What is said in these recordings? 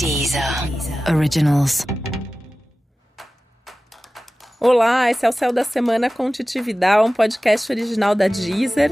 Deezer Originals. Olá, esse é o Céu da Semana com Titi Vidal, um podcast original da Deezer.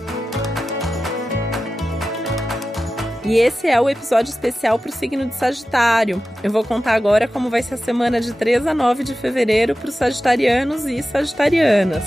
E esse é o episódio especial para o signo de Sagitário. Eu vou contar agora como vai ser a semana de 3 a 9 de fevereiro para os sagitarianos e sagitarianas.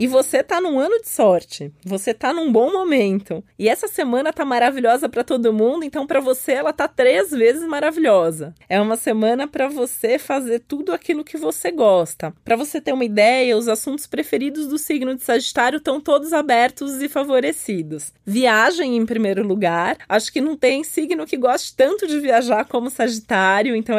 E você tá num ano de sorte. Você tá num bom momento. E essa semana tá maravilhosa para todo mundo, então para você ela tá três vezes maravilhosa. É uma semana para você fazer tudo aquilo que você gosta. Para você ter uma ideia, os assuntos preferidos do signo de Sagitário estão todos abertos e favorecidos. Viagem em primeiro lugar. Acho que não tem signo que goste tanto de viajar como Sagitário, então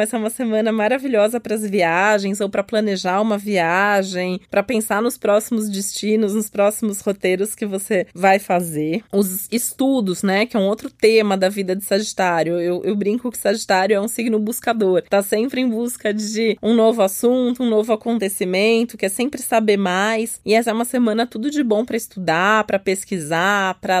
essa é uma semana maravilhosa para as viagens ou para planejar uma viagem, para pensar nos próximos destinos destinos, nos próximos roteiros que você vai fazer. Os estudos, né? Que é um outro tema da vida de Sagitário. Eu, eu brinco que Sagitário é um signo buscador. Tá sempre em busca de um novo assunto, um novo acontecimento, quer sempre saber mais. E essa é uma semana tudo de bom para estudar, para pesquisar, para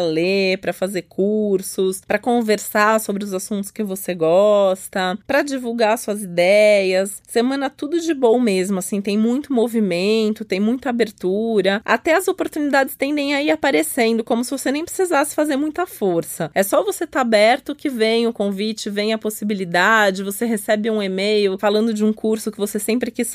ler, para fazer cursos, para conversar sobre os assuntos que você gosta, para divulgar suas ideias. Semana tudo de bom mesmo, assim, tem muito movimento, tem muita abertura até as oportunidades tendem a ir aparecendo, como se você nem precisasse fazer muita força. É só você estar tá aberto que vem o convite, vem a possibilidade, você recebe um e-mail falando de um curso que você sempre quis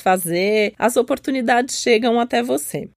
fazer, as oportunidades chegam até você.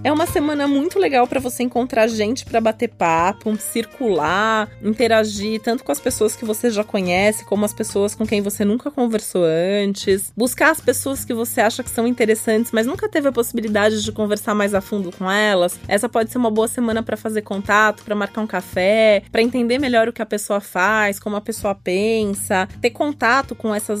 É uma semana muito legal para você encontrar gente para bater papo, circular, interagir tanto com as pessoas que você já conhece, como as pessoas com quem você nunca conversou antes. Buscar as pessoas que você acha que são interessantes, mas nunca teve a possibilidade de conversar mais a fundo com elas. Essa pode ser uma boa semana para fazer contato, para marcar um café, para entender melhor o que a pessoa faz, como a pessoa pensa, ter contato com essas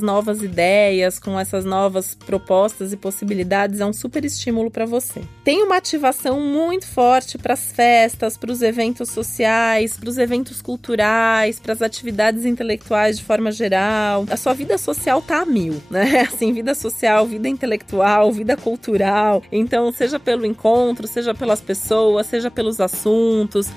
novas ideias, com essas novas propostas e possibilidades é um super estímulo para você. Tem uma motivação muito forte para as festas, para os eventos sociais, para os eventos culturais, para as atividades intelectuais de forma geral. A sua vida social tá a mil, né? Assim, vida social, vida intelectual, vida cultural. Então, seja pelo encontro, seja pelas pessoas, seja pelos assuntos.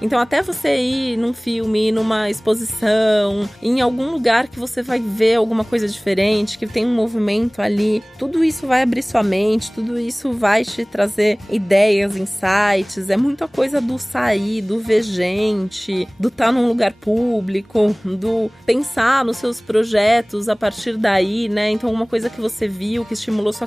Então, até você ir num filme, numa exposição, em algum lugar que você vai ver alguma coisa diferente, que tem um movimento ali, tudo isso vai abrir sua mente, tudo isso vai te trazer ideias ideias, insights, é muita coisa do sair, do ver gente, do estar tá num lugar público, do pensar nos seus projetos a partir daí, né? Então, uma coisa que você viu que estimulou sua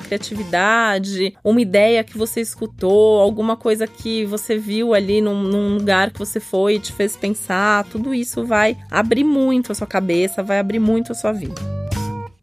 criatividade, uma ideia que você escutou, alguma coisa que você viu ali num, num lugar que você foi e te fez pensar, tudo isso vai abrir muito a sua cabeça, vai abrir muito a sua vida.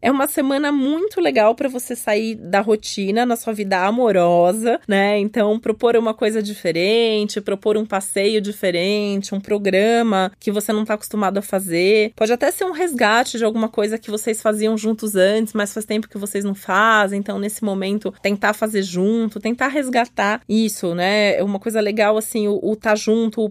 É uma semana muito legal para você sair da rotina na sua vida amorosa, né? Então, propor uma coisa diferente, propor um passeio diferente, um programa que você não está acostumado a fazer. Pode até ser um resgate de alguma coisa que vocês faziam juntos antes, mas faz tempo que vocês não fazem. Então, nesse momento, tentar fazer junto, tentar resgatar isso, né? É uma coisa legal, assim, o estar tá junto, o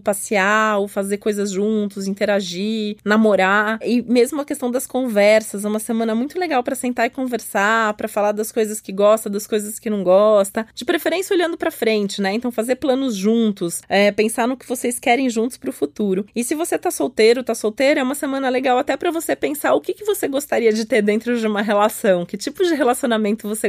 passear, o fazer coisas juntos, interagir, namorar. E mesmo a questão das conversas, é uma semana muito legal para sentar e conversar, para falar das coisas que gosta, das coisas que não gosta, de preferência olhando para frente, né? Então fazer planos juntos, é, pensar no que vocês querem juntos para o futuro. E se você tá solteiro, tá solteira, é uma semana legal até para você pensar o que, que você gostaria de ter dentro de uma relação, que tipo de relacionamento você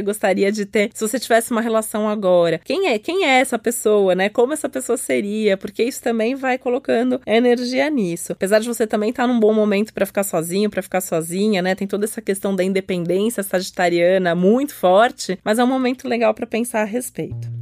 gostaria de ter se você tivesse uma relação agora. Quem é? Quem é essa pessoa, né? Como essa pessoa seria? Porque isso também vai colocando energia nisso. Apesar de você também estar tá num bom momento para ficar sozinho, para ficar sozinha, né? Tem toda essa questão da independência sagitariana muito forte, mas é um momento legal para pensar a respeito.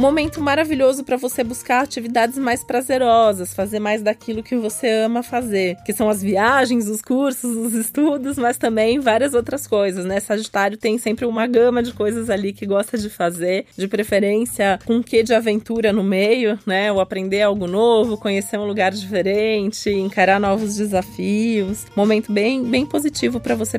Momento maravilhoso para você buscar atividades mais prazerosas, fazer mais daquilo que você ama fazer, que são as viagens, os cursos, os estudos, mas também várias outras coisas, né? Sagitário tem sempre uma gama de coisas ali que gosta de fazer, de preferência com um quê de aventura no meio, né? Ou aprender algo novo, conhecer um lugar diferente, encarar novos desafios. Momento bem, bem positivo para você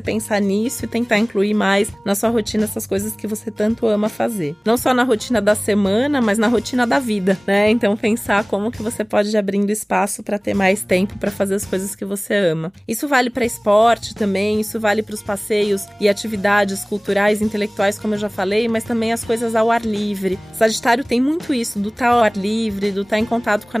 pensar nisso e tentar incluir mais na sua rotina essas coisas que você tanto ama fazer. Não só na rotina da semana, mas na rotina da vida, né? Então pensar como que você pode ir abrindo espaço para ter mais tempo para fazer as coisas que você ama. Isso vale para esporte também, isso vale para os passeios e atividades culturais, intelectuais, como eu já falei, mas também as coisas ao ar livre. Sagitário tem muito isso do estar tá ao ar livre, do estar tá em contato com a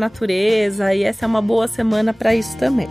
natureza, e essa é uma boa semana para isso também.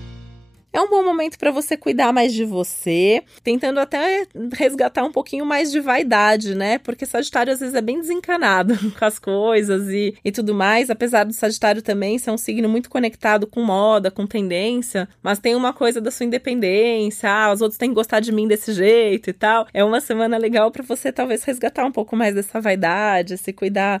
É um bom momento para você cuidar mais de você, tentando até resgatar um pouquinho mais de vaidade, né? Porque Sagitário às vezes é bem desencanado com as coisas e, e tudo mais, apesar do Sagitário também ser um signo muito conectado com moda, com tendência, mas tem uma coisa da sua independência, ah, os outros têm que gostar de mim desse jeito e tal. É uma semana legal para você talvez resgatar um pouco mais dessa vaidade, se cuidar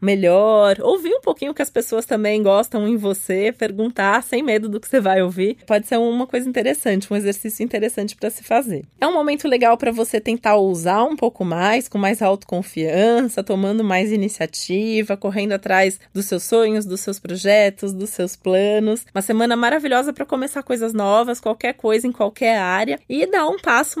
melhor, ouvir um pouquinho o que as pessoas também gostam em você, perguntar sem medo do que você vai ouvir. Pode ser uma coisa interessante, um exercício interessante para se fazer. É um momento legal para você tentar usar um pouco mais, com mais autoconfiança, tomando mais iniciativa, correndo atrás dos seus sonhos, dos seus projetos, dos seus planos. Uma semana maravilhosa para começar coisas novas, qualquer coisa em qualquer área e dar um passo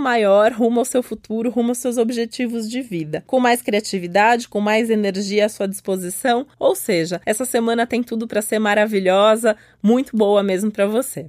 maior rumo ao seu futuro, rumo aos seus objetivos de vida. Com mais criatividade, com mais energia à sua disposição, ou seja, essa semana tem tudo para ser maravilhosa, muito boa mesmo para você.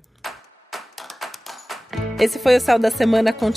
Esse foi o Céu da Semana com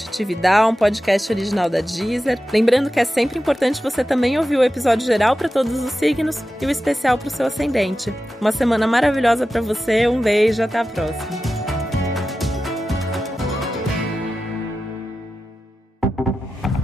um podcast original da Deezer. Lembrando que é sempre importante você também ouvir o episódio geral para todos os signos e o especial para o seu ascendente. Uma semana maravilhosa para você, um beijo, até a próxima.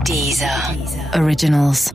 Deezer. Deezer. Originals.